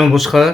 নমস্কার।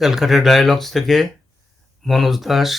ক্যালকাটা ডায়ালগস থেকে মনোজ দাস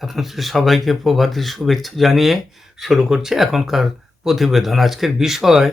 আপনাদের সবাইকে প্রভাতী শুভেচ্ছা জানিয়ে শুরু করছি এখনকার প্রতিবেদন। আজকের বিষয়,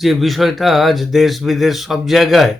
যে বিষয়টা আজ দেশ বিদেশ সব জায়গায়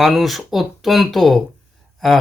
মানুষ অত্যন্ত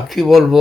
কি বলব,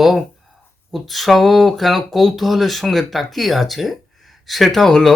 উৎসাহ কেন কৌতূহলের সঙ্গে তাকিয়ে আছে, সেটা হলো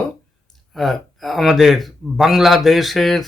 আমাদের বাংলাদেশের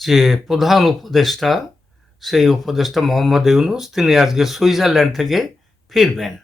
যে প্রধান উপদেষ্টা সেই উপদেষ্টা মোহাম্মদ ইউনুস, তিনি আজকে সুইজারল্যান্ড থেকে ফিরবেন।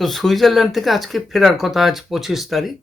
তো সুইজারল্যান্ড থেকে আজকে ফেরার কথা আজ পঁচিশ তারিখ,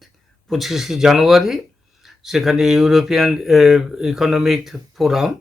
পঁচিশে জানুয়ারি, সেখানে European economic forum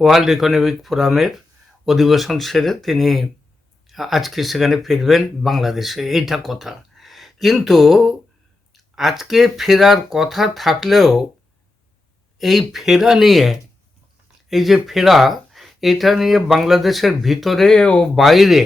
world economic ফোরামের অধিবেশন সেরে তিনি আজকে সেখানে ফিরবেন বাংলাদেশে। এইটা কথা। কিন্তু আজকে ফেরার কথা থাকলেও এই ফেরা নিয়ে, এই যে ফেরা এটা নিয়ে বাংলাদেশের ভিতরে ও বাইরে,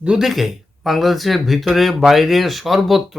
দুদিকে বাংলাদেশের ভিতরে বাইরে সর্বত্র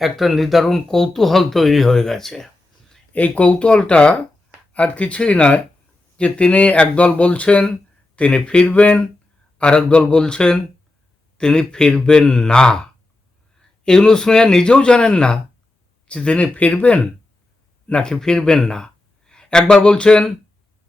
একটা নিদারুণ কৌতূহল তৈরি হয়ে গেছে। এই কৌতূহলটা আর কিছুই নয় যে তিনি একদল বলছেন, তিনি ফিরবেন আর দল বলছেন, তিনি ফিরবেন না। ইউনুস মিয়া নিজেও জানেন না যে তিনি ফিরবেন নাকি ফিরবেন না। একবার বলছেন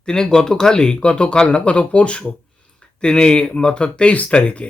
তিনি গতকালই, গতকাল না, গত পরশু তিনি, অর্থাৎ তেইশ তারিখে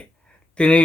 তিনি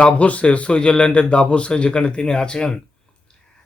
দাভোসে, সুইজারল্যান্ডের দাভোসে যেখানে তিনি আছেন,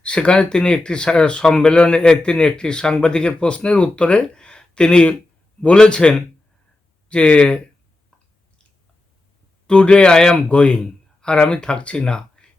সেখানে তিনি একটি সম্মেলনে তিনি একটি সাংবাদিকের প্রশ্নের উত্তরে তিনি বলেছেন যে টুডে আই অ্যাম গোয়িং আর আমি থাকছি না।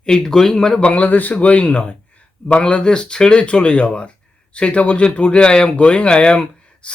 এই গোয়িং মানে বাংলাদেশে গোয়িং নয়। বাংলাদেশ ছেড়ে চলে যাওয়ার। সেটা বলছে today I am going I am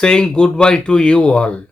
saying good bye to you all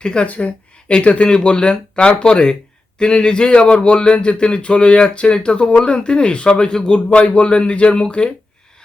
ঠিক আছে? এইটা তিনি বললেন। তারপরে তিনি নিজেই আবার বললেন যে তিনি চলে যাচ্ছেন। এটা তো বললেন তিনি। সবাইকে গুড বাই বললেন নিজের মুখে।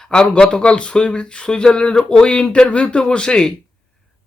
আর গতকাল সুই- সুইজারল্যান্ডের ওই ইন্টারভিউতে বসেই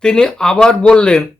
তিনি আবার বললেন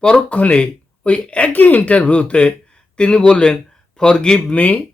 পরক্ষণে ওই একই ইন্টারভিউতে তিনি বললেন ফর গিভ মি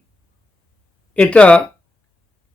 এটা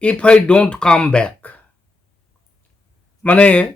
if I don't come back মানে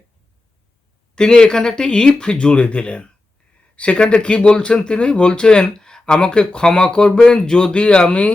তিনি এখানে একটা ইফ জুড়ে দিলেন। সেখানটা কি বলছেন তিনি? বলছেন, আমাকে ক্ষমা করবেন যদি আমি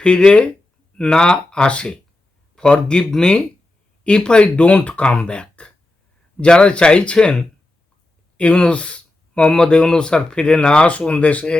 ফিরে না আসি। Forgive me if I don't come back যারা চাইছেন ইউনুস, মোহাম্মদ ইউনুস আর ফিরে না আসুন দেশে,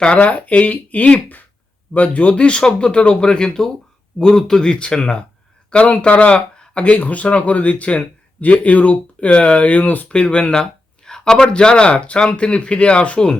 তারা এই ইফ বা যদি শব্দটার উপরে কিন্তু গুরুত্ব দিচ্ছেন না। কারণ তারা আগেই ঘোষণা করে দিচ্ছেন যে ইউরোপ ইউনুস ফিরবেন না। আবার যারা চান তিনি ফিরে আসুন,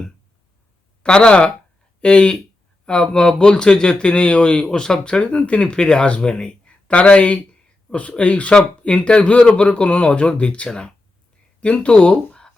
তারা এই বলছে যে তিনি ওই ওসব ছেড়ে দিন, তিনি ফিরে আসবেনই। তারা এই এই সব ইন্টারভিউর উপরে কোনো নজর দিচ্ছে না। কিন্তু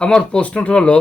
আমার প্রশ্নটা হলো,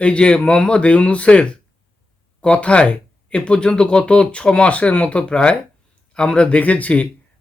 এই যে মোহাম্মদ ইউনুসের কথায় এ পর্যন্ত গত ছ মাসের মতো প্রায় আমরা দেখেছি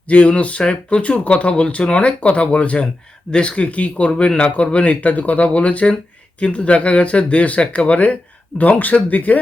যে ইউনুস সাহেব প্রচুর কথা বলছেন, অনেক কথা বলেছেন। দেশকে কি করবেন, না করবেন ইত্যাদি কথা বলেছেন, কিন্তু দেখা গেছে দেশ একেবারে ধ্বংসের দিকে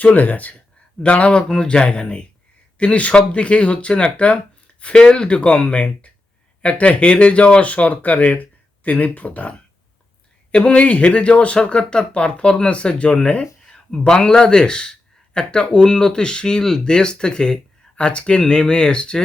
চলে গেছে, দাঁড়াবার কোনো জায়গা নেই। তিনি সব দিকেই হচ্ছেন একটা ফেলড গভর্নমেন্ট একটা হেরে যাওয়া সরকারের তিনি প্রধান। এবং এই হেরে যাওয়া সরকার তার পারফরমেন্সের জন্যে বাংলাদেশ একটা উন্নতিশীল দেশ থেকে আজকে নেমে এসছে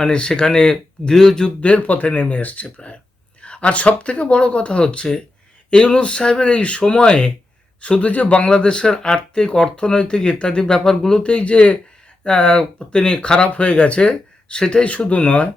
মানে সেখানে গৃহযুদ্ধের পথে নেমে এসছে প্রায়। আর সব থেকে বড় কথা হচ্ছে, ইউনুস সাহেবের এই সময়ে শুধু যে বাংলাদেশের আর্থিক, অর্থনৈতিক ইত্যাদি ব্যাপারগুলোতেই যে তিনি খারাপ হয়ে গেছে, সেটাই শুধু নয়,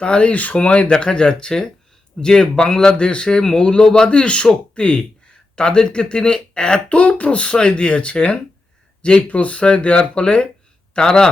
তার এই সময়ে দেখা যাচ্ছে যে বাংলাদেশে মৌলবাদী শক্তি তাদেরকে তিনি এত প্রশ্রয় দিয়েছেন যে এই প্রশ্রয় দেওয়ার ফলে তারা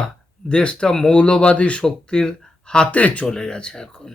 দেশটা মৌলবাদী শক্তির হাতে চলে গেছে এখন।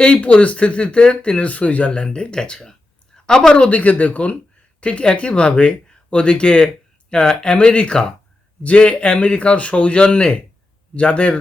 এই পরিস্থিতিতে তিনি সুইজারল্যান্ডে গেছেন। আবার ওদিকে দেখুন, ঠিক একইভাবে ওদিকে আমেরিকা, যে আমেরিকার সৌজন্যে যাদের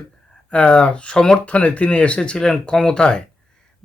সমর্থনে তিনি এসেছিলেন ক্ষমতায়,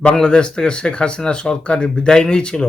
বাংলাদেশ থেকে শেখ হাসিনা সরকারের বিদায় নিয়েছিল,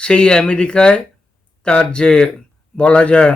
সেই আমেরিকায় তার যে, বলা যায়,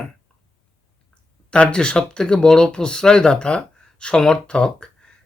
তার যে সবথেকে বড় প্রশ্রয়দাতা, সমর্থক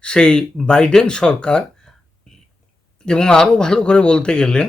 সেই বাইডেন সরকার এবং আরও ভালো করে বলতে গেলে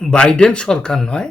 বাইডেন সরকার নয়,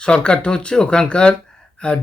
সরকারটা হচ্ছে ওখানকার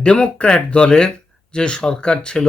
ডেমোক্র্যাট দলের যে সরকার ছিল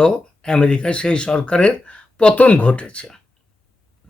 আমেরিকায়, সেই সরকারের পতন ঘটেছে।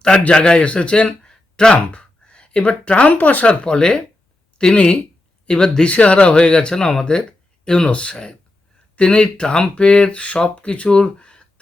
তার জায়গায় এসেছেন ট্রাম্প। এবার ট্রাম্প আসার ফলে তিনি এবার দিশেহারা হয়ে গেছেন আমাদের ইউনুস সাহেব। তিনি ট্রাম্পের সব কিছুর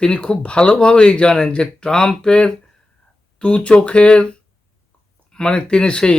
তিনি খুব ভালোভাবেই জানেন যে ট্রাম্পের দু চোখের মানে তিনি সেই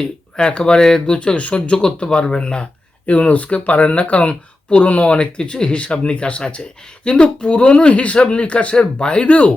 একেবারে দু চোখে সহ্য করতে পারবেন না, ইউনুসকে পারেন না, কারণ পুরনো অনেক কিছু হিসাব নিকাশ আছে। কিন্তু পুরনো হিসাব নিকাশের বাইরেও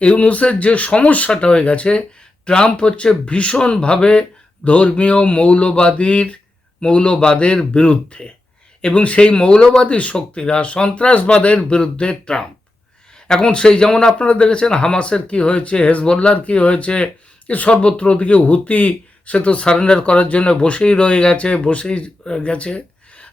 ইউনুসের যে সমস্যাটা হয়ে গেছে, ট্রাম্প হচ্ছে ভীষণভাবে ধর্মীয় মৌলবাদীর, মৌলবাদের বিরুদ্ধে। এবং সেই মৌলবাদী শক্তিরা সন্ত্রাসবাদের বিরুদ্ধে ট্রাম্প। এখন সেই যেমন আপনারা দেখেছেন হামাসের কি হয়েছে হেজবল্লার কি হয়েছে, এ সর্বত্র ওদিকে হুতি, সে তো সারেন্ডার করার জন্য বসেই রয়ে গেছে, বসেই গেছে।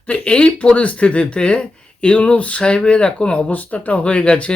তো এই পরিস্থিতিতে ইউনুস সাহেবের এখন অবস্থাটা হয়ে গেছে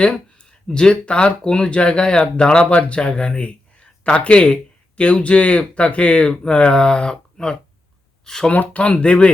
যে তার কোনো জায়গায় আর দাঁড়াবার জায়গা নেই। তাকে কেউ যে তাকে সমর্থন দেবে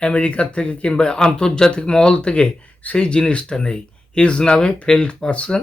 আমেরিকার থেকে কিংবা আন্তর্জাতিক মহল থেকে, সেই জিনিসটা নেই। হিজ নামে ফেল্ড পারসন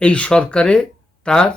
এই সরকারে তার,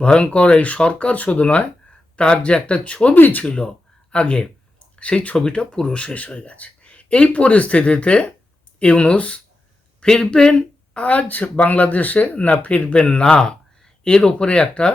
ভয়ঙ্কর এই সরকার শুধু নয়, তার যে একটা ছবি ছিল আগে, সেই ছবিটা পুরো শেষ হয়ে গেছে। এই পরিস্থিতিতে ইউনুস ফিরবেন আজ বাংলাদেশে না ফিরবেন না, এর উপরে একটা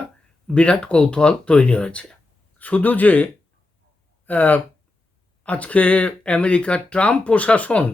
বিরাট কৌতূহল তৈরি হয়েছে। শুধু যে আজকে আমেরিকার ট্রাম্প প্রশাসন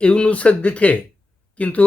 ইউনুসের দিকে কিন্তু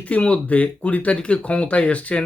ইতিমধ্যে কুড়ি তারিখে ক্ষমতায় এসছেন।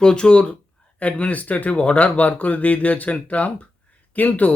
প্রচুর অ্যাডমিনিস্ট্রেটিভ অর্ডার বার করে দিয়ে দিয়েছেন ট্রাম্প। কিন্তু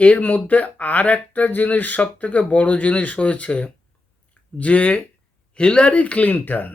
এর মধ্যে আর একটা জিনিস সব থেকে বড় জিনিস হয়েছে যে হিলারি ক্লিন্টন,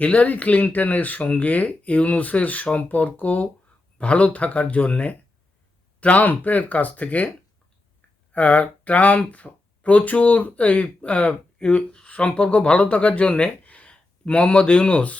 হিলারি ক্লিন্টনের সঙ্গে ইউনুসের সম্পর্ক ভালো থাকার জন্যে ট্রাম্পের কাছ থেকে ট্রাম্প প্রচুর এই সম্পর্ক ভালো থাকার জন্যে মোহাম্মদ ইউনুস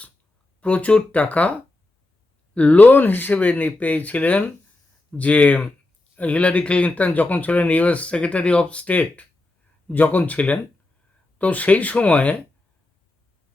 প্রচুর টাকা লোন হিসেবে পেয়েছিলেন যে হিলারি ক্লিন্টন যখন ছিলেন ইউএস সেক্রেটারি অফ স্টেট যখন ছিলেন, তো সেই সময়ে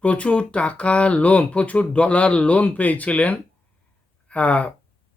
প্রচুর টাকা লোন প্রচুর ডলার লোন পেয়েছিলেন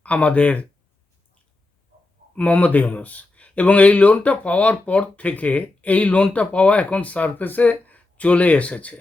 আমাদের মোহাম্মদ ইউনুস। এবং এই লোনটা পাওয়ার পর থেকে এই লোনটা পাওয়া এখন সার্ফেসে চলে এসেছে।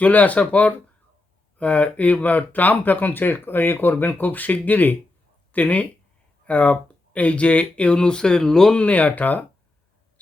চলে আসার পর এই ট্রাম্প এখন সে, এ করবেন খুব শিগগিরই। তিনি এই যে ইউনুসের লোন নেওয়াটা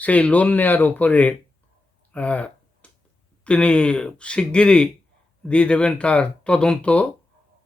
সেই লোন নেওয়ার ওপরে তিনি শিগগিরই দিয়ে দেবেন তার তদন্ত,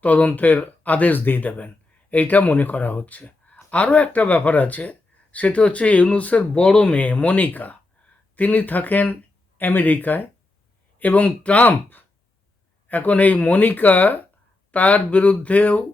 তদন্তের আদেশ দিয়ে দেবেন। এইটা মনে করা হচ্ছে। আরও একটা ব্যাপার আছে সেটা হচ্ছে ইউনুসের বড় মেয়ে মনিকা। তিনি থাকেন আমেরিকায় এবং ট্রাম্প এখন এই মনিকা তার বিরুদ্ধেও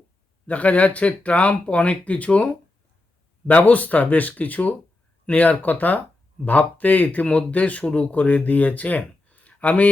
দেখা যাচ্ছে ট্রাম্প অনেক কিছু ব্যবস্থা, বেশ কিছু নেওয়ার কথা ভাবতে ইতিমধ্যে শুরু করে দিয়েছেন। আমি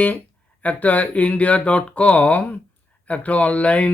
একটা ইন্ডিয়া ডট কম, একটা অনলাইন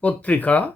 পত্রিকা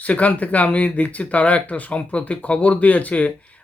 সেখান থেকে আমি দেখছি তারা একটা সম্প্রতি খবর দিয়েছে,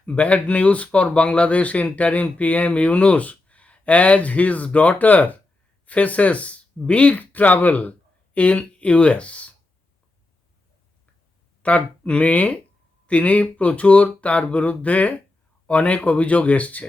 bad news for Bangladesh interim PM Yunus as his daughter faces big travel in US তার মেয়ে, তিনি প্রচুর তার বিরুদ্ধে অনেক অভিযোগ এসছে।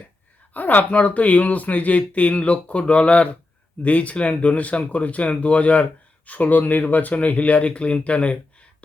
আর আপনারা তো ইউনুস নিজেই তিন লক্ষ ডলার দিয়েছিলেন, ডোনেশন করেছিলেন দু হাজার ষোলোর নির্বাচনে হিলারি ক্লিন্টনের।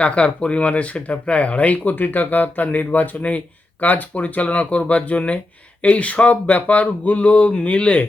টাকার পরিমাণে সেটা প্রায় আড়াই কোটি টাকা তার নির্বাচনী কাজ পরিচালনা করবার জন্যে। এই সব ব্যাপারগুলো মিলে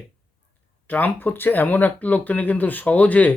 ট্রাম্প হচ্ছে এমন একটা লোক, তিনি কিন্তু সহজে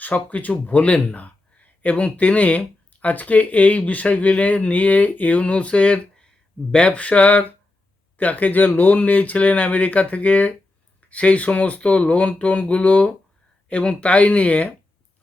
সব কিছু ভোলেন না। এবং তিনি আজকে এই বিষয়গুলি নিয়ে ইউনুসের ব্যবসার, তাকে যে লোন নিয়েছিলেন আমেরিকা থেকে, সেই সমস্ত লোন টোনগুলো এবং তাই নিয়ে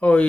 ওই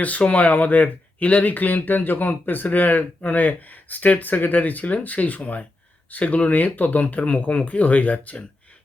এর সময় আমাদের হিলারি ক্লিন্টন যখন প্রেসিডেন্ট মানে স্টেট সেক্রেটারি ছিলেন সেই সময়, সেগুলো নিয়ে তদন্তের মুখোমুখি হয়ে যাচ্ছেন।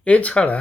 এছাড়া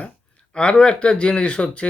আরও একটা জিনিস হচ্ছে,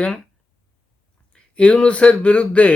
ইউনুসের বিরুদ্ধে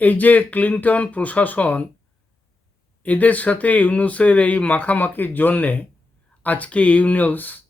এই যে ক্লিন্টন প্রশাসন, এদের সাথে ইউনুসের এই মাখামাখির জন্যে আজকে ইউনুস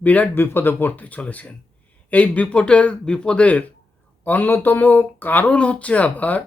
বিরাট বিপদে পড়তে চলেছেন। এই বিপদের বিপদের অন্যতম কারণ হচ্ছে আবার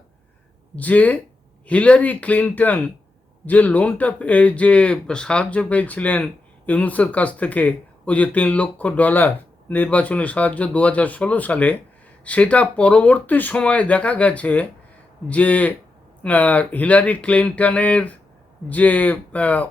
যে হিলারি ক্লিন্টন যে লোনটা পে- যে সাহায্য পেয়েছিলেন ইউনুসের কাছ থেকে, ওই যে তিন লক্ষ ডলার নির্বাচনী সাহায্য দু ষোলো সালে, সেটা পরবর্তী সময়ে দেখা গেছে যে হিলারি ক্লিন্টনের যে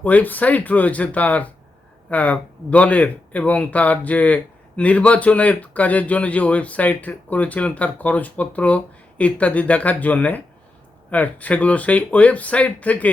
ওয়েবসাইট রয়েছে তার দলের এবং তার যে নির্বাচনের কাজের জন্য যে ওয়েবসাইট করেছিলেন, তার খরচপত্র ইত্যাদি দেখার জন্যে সেগুলো সেই ওয়েবসাইট থেকে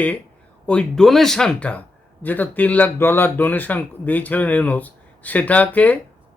ওই ডোনেশানটা, যেটা তিন লাখ ডলার ডোনেশান দিয়েছিলেন ইউনুস, সেটাকে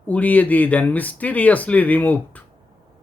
উড়িয়ে দিয়ে দেন মিস্টিরিয়াসলি রিমুভড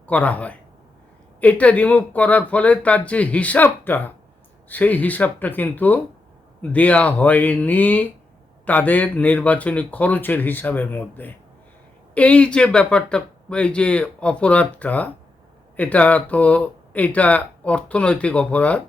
করা হয়। এটা রিমুভ করার ফলে তার যে হিসাবটা, সেই হিসাবটা কিন্তু দেয়া হয়নি। তাদের নির্বাচনী খরচের হিসাবের মধ্যে। এই যে ব্যাপারটা, এই যে অপরাধটা, এটা তো, এটা অর্থনৈতিক অপরাধ।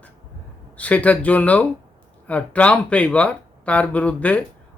সেটার জন্যও ট্রাম্প এইবার তার বিরুদ্ধে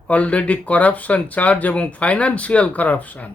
অলরেডি করাপশন চার্জ এবং ফাইন্যান্সিয়াল করাপশন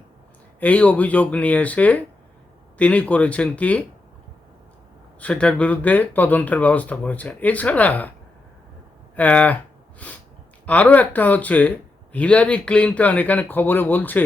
এই অভিযোগ নিয়ে এসে তিনি করেছেন কি? সেটার বিরুদ্ধে তদন্তের ব্যবস্থা করেছেন। এছাড়া আরও একটা হচ্ছে, হিলারি ক্লিন্টন এখানে খবরে বলছে,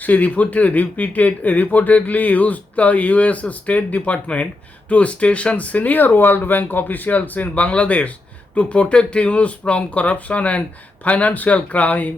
সে reported repeated reportedly use the US State Department to station senior World Bank officials in Bangladesh to protect Yunus from corruption and financial crime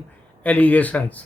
allegations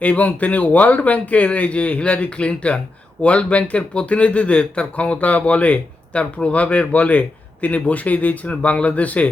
এবং তিনি ওয়ার্ল্ড ব্যাংকের এই যে হিলারি ক্লিন্টন ওয়ার্ল্ড ব্যাংকের প্রতিনিধিদের তার ক্ষমতা বলে, তার প্রভাবের বলে তিনি বসেই দিয়েছিলেন বাংলাদেশে।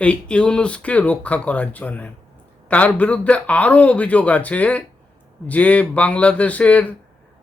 এই ইউনুসকে রক্ষা করার জন্যে। তার বিরুদ্ধে আরও অভিযোগ আছে যে বাংলাদেশের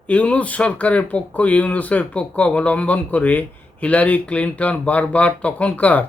ইউনুস সরকারের পক্ষ, ইউনুসের পক্ষ অবলম্বন করে হিলারি ক্লিন্টন বারবার তখনকার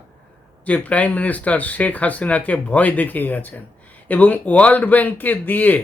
যে প্রাইম মিনিস্টার শেখ হাসিনাকে ভয় দেখিয়ে গেছেন এবং ওয়ার্ল্ড ব্যাংকে দিয়ে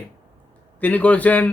তিনি করেছেন,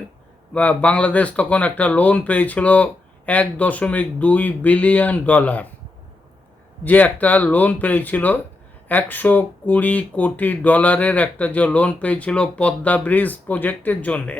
বা বাংলাদেশ তখন একটা লোন পেয়েছিল এক দশমিক দুই বিলিয়ন ডলার। যে একটা লোন পেয়েছিল একশো কুড়ি কোটি ডলারের একটা যে লোন পেয়েছিল পদ্মা ব্রিজ প্রজেক্টের জন্যে,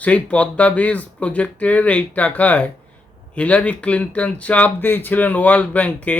সেই পদ্মা ব্রিজ প্রজেক্টের এই টাকায় হিলারি ক্লিন্টন চাপ দিয়েছিলেন ওয়ার্ল্ড ব্যাংকে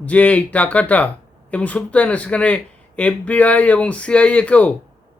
যে এই টাকাটা, এবং শুধু তাই না সেখানে এফবিআই এবং সিআইএকেও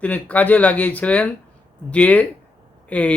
তিনি কাজে লাগিয়েছিলেন যে এই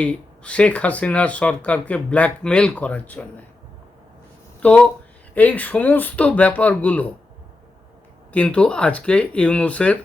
শেখ হাসিনার সরকারকে ব্ল্যাকমেল করার জন্য। তো এই সমস্ত ব্যাপারগুলো কিন্তু আজকে ইউনুসের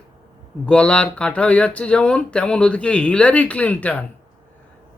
গলার কাঁটা হয়ে যাচ্ছে যেমন, তেমন ওদিকে হিলারি ক্লিন্টন,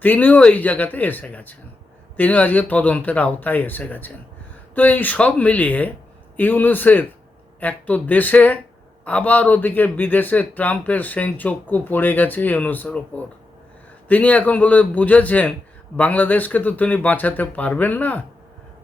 তিনিও এই জায়গাতে এসে গেছেন। তিনিও আজকে তদন্তের আওতায় এসে গেছেন। তো এই সব মিলিয়ে ইউনুসের এক তো দেশে, আবার ওদিকে বিদেশে ট্রাম্পের সেন চক্ষু পড়ে গেছে ইউনুসের ওপর। তিনি এখন বলে বুঝেছেন, বাংলাদেশকে তো তিনি বাঁচাতে পারবেন না।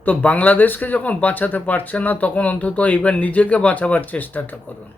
তো বাংলাদেশকে যখন বাঁচাতে পারছে না, তখন অন্তত এবার নিজেকে বাঁচাবার চেষ্টাটা করুন।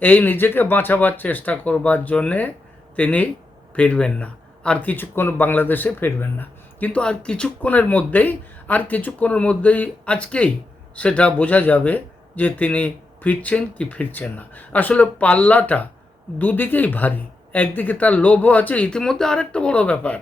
এই নিজেকে বাঁচাবার চেষ্টা করবার জন্যে তিনি ফিরবেন না। আর কিছুক্ষণ বাংলাদেশে ফিরবেন না। কিন্তু আর কিছুক্ষণের মধ্যেই, আর কিছুক্ষণের মধ্যেই আজকেই সেটা বোঝা যাবে যে তিনি ফিরছেন কি ফিরছেন না। আসলে পাল্লাটা দুদিকেই ভারী। একদিকে তার লোভও আছে, ইতিমধ্যে আরেকটা বড় ব্যাপার।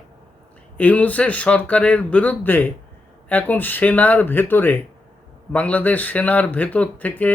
ইউনুসের সরকারের বিরুদ্ধে এখন সেনার ভেতরে, বাংলাদেশ সেনার ভেতর থেকে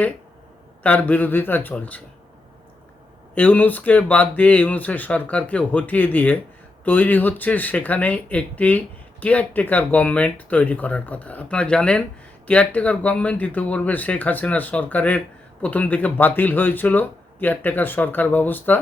তার বিরোধিতা চলছে। ইউনুসকে বাদ দিয়ে ইউনুসের সরকারকে হটিয়ে দিয়ে তৈরি হচ্ছে সেখানে একটি কেয়ারটেকার গভর্নমেন্ট তৈরি করার কথা। আপনারা জানেন কেয়ারটেকার গভর্নমেন্ট ইতিপূর্বে শেখ হাসিনার সরকারের প্রথম দিকে বাতিল হয়েছিল কেয়ারটেকার সরকার ব্যবস্থা,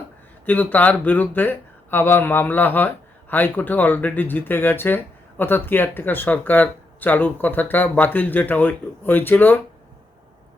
কিন্তু তার বিরুদ্ধে আবার মামলা হয়, হাইকোর্টে অলরেডি জিতে গেছে, অর্থাৎ কেয়ারটেকার সরকার চালুর কথাটা, বাতিল যেটা হয়েছিল,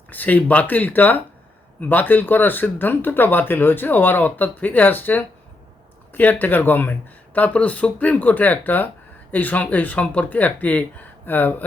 সেই বাতিলটা বাতিল করার সিদ্ধান্তটা বাতিল হয়েছে আবার অর্থাৎ ফিরে আসছে কেয়ারটেকার গভর্নমেন্ট তারপরে সুপ্রিম কোর্টে একটা এই এই সম্পর্কে একটি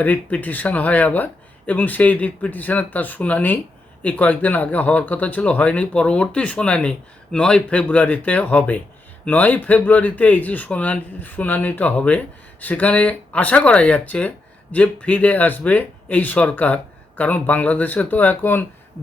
রিট পিটিশন হয় আবার, এবং সেই রিট পিটিশনের তার শুনানি এই কয়েকদিন আগে হওয়ার কথা ছিল, হয়নি, পরবর্তী শুনানি নয় ফেব্রুয়ারিতে হবে। নয় ফেব্রুয়ারিতে এই যে শুনানি, শুনানিটা হবে, সেখানে আশা করা যাচ্ছে যে ফিরে আসবে এই সরকার। কারণ বাংলাদেশে তো এখন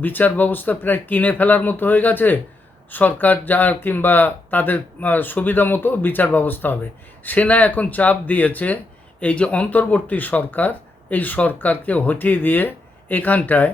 বিচার ব্যবস্থা প্রায় কিনে ফেলার মতো হয়ে গেছে। সরকার যা কিংবা তাদের সুবিধা মতো বিচার ব্যবস্থা হবে। সেনা এখন চাপ দিয়েছে এই যে অন্তর্বর্তী সরকার, এই সরকারকে হটিয়ে দিয়ে এখানটায়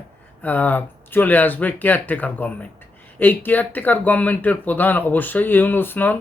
চলে আসবে কেয়ারটেকার গভর্নমেন্ট এই কেয়ারটেকার গভর্নমেন্টের প্রধান অবশ্যই ইউনুস নন।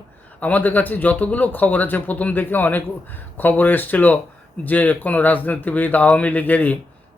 আমাদের কাছে যতগুলো খবর আছে, প্রথম দিকে অনেক খবর এসেছিল যে কোনো রাজনীতিবিদ আওয়ামী লীগেরই,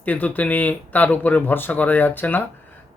কিন্তু তিনি তার উপরে ভরসা করা যাচ্ছে না।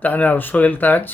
তার সোহেল তাজ,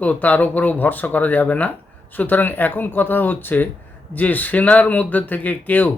তো তার উপরেও ভরসা করা যাবে না। সুতরাং এখন কথা হচ্ছে যে সেনার মধ্যে থেকে কেউ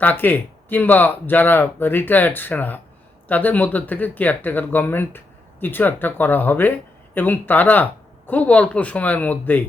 তাকে কিংবা যারা রিটায়ার্ড সেনা, তাদের মধ্যে থেকে কেয়ারটেকার গভর্নমেন্ট কিছু একটা করা হবে এবং তারা খুব অল্প সময়ের মধ্যেই,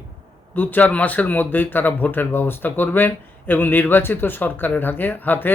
দু চার মাসের মধ্যেই তারা ভোটের ব্যবস্থা করবেন এবং নির্বাচিত সরকারের হাতে হাতে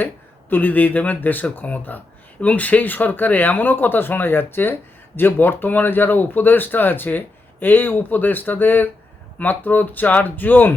তুলে দিয়ে দেবেন দেশের ক্ষমতা। এবং সেই সরকারে এমনও কথা শোনা যাচ্ছে যে বর্তমানে যারা উপদেষ্টা আছে, এই উপদেষ্টাদের মাত্র চারজন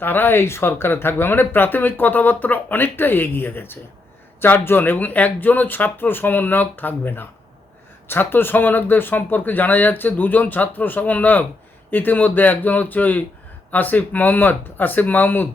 তারা এই সরকারে থাকবে। মানে প্রাথমিক কথাবার্তা অনেকটাই এগিয়ে গেছে। চারজন এবং একজনও ছাত্র সমন্বয়ক থাকবে না। ছাত্র সমন্বয়কদের সম্পর্কে জানা যাচ্ছে দুজন ছাত্র সমন্বয়ক, ইতিমধ্যে একজন হচ্ছে ওই আসিফ মোহাম্মদ, আসিফ মাহমুদ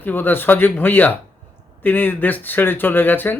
কি বোধ সজীব ভুইয়া। তিনি দেশ ছেড়ে চলে গেছেন,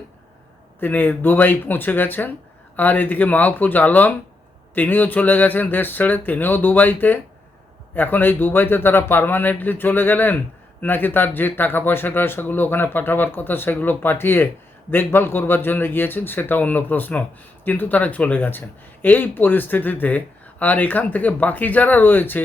তিনি দুবাই পৌঁছে গেছেন, আর এদিকে মাহফুজ আলম তিনিও চলে গেছেন দেশ ছেড়ে, তিনিও দুবাইতে। এখন এই দুবাইতে তারা পার্মানেন্টলি চলে গেলেন, নাকি তার যে টাকা পয়সা টয়সাগুলো ওখানে পাঠাবার কথা সেগুলো পাঠিয়ে দেখভাল করবার জন্য গিয়েছেন, সেটা অন্য প্রশ্ন। কিন্তু তারা চলে গেছেন। এই পরিস্থিতিতে আর এখান থেকে বাকি যারা রয়েছে,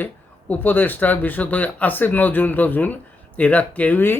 উপদেষ্টা বিশেষত আসিফ নজরুল টজরুল, এরা কেউই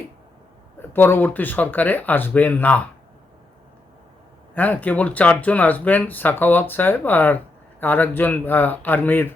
পরবর্তী সরকারে আসবে না। হ্যাঁ কেবল চারজন আসবেন, সাখাওয়াত সাহেব আর আরেকজন আর্মির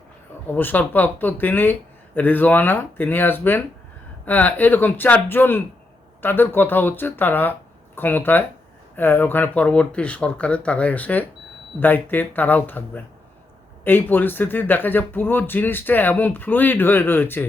অবসরপ্রাপ্ত তিনি, রিজওয়ানা তিনি আসবেন। এরকম চারজন তাদের কথা হচ্ছে, তারা ক্ষমতায় ওখানে পরবর্তী সরকারে তারা এসে দায়িত্বে তারাও থাকবেন। এই পরিস্থিতি দেখা যায় পুরো জিনিসটা এমন ফ্লুইড হয়ে রয়েছে,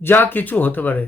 যা কিছু হতে পারে।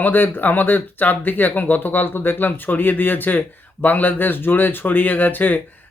আমাদের আমাদের চারদিকে এখন গতকাল তো দেখলাম ছড়িয়ে দিয়েছে, বাংলাদেশ জুড়ে ছড়িয়ে গেছে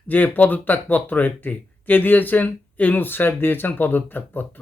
যে পদত্যাগপত্র একটি। কে দিয়েছেন? ইউনুস সাহেব দিয়েছেন পদত্যাগপত্র,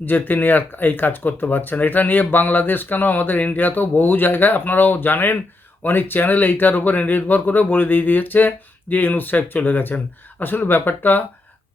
যে তিনি আর এই কাজ করতে পারছেন এটা নিয়ে বাংলাদেশ কেন, আমাদের ইন্ডিয়াতেও বহু জায়গায় আপনারাও জানেন, অনেক চ্যানেল এইটার উপরে নির্ভর করে বলে দিয়ে দিয়েছে যে ইউনুস সাহেব চলে গেছেন। আসলে ব্যাপারটা,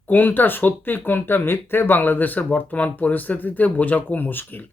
কোনটা সত্যি, কোনটা মিথ্যে, বাংলাদেশের বর্তমান পরিস্থিতিতে বোঝা খুব মুশকিল।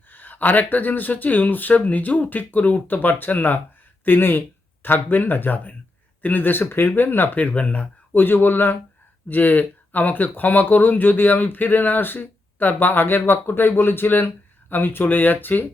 আর একটা জিনিস হচ্ছে, ইউনুস সাহেব নিজেও ঠিক করে উঠতে পারছেন না। তিনি থাকবেন না, যাবেন। তিনি দেশে ফিরবেন না ফিরবেন না। ওই যে বললাম যে, আমাকে ক্ষমা করুন যদি আমি ফিরে না আসি। তার বা, আগের বাক্যটাই বলেছিলেন, আমি চলে যাচ্ছি,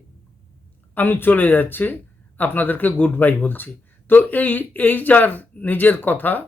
আমি চলে যাচ্ছি, আপনাদেরকে গুড বাই বলছি। তো এই এই যার নিজের কথা,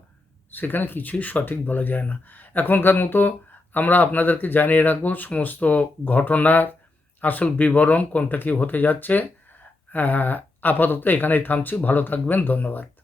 সেখানে কিছুই সঠিক বলা যায় না। এখনকার মতো আমরা আপনাদেরকে জানিয়ে রাখব, সমস্ত ঘটনার আসল বিবরণ কোনটা কি হতে যাচ্ছে? আপাতত এখানেই থামছি। ভালো থাকবেন। ধন্যবাদ।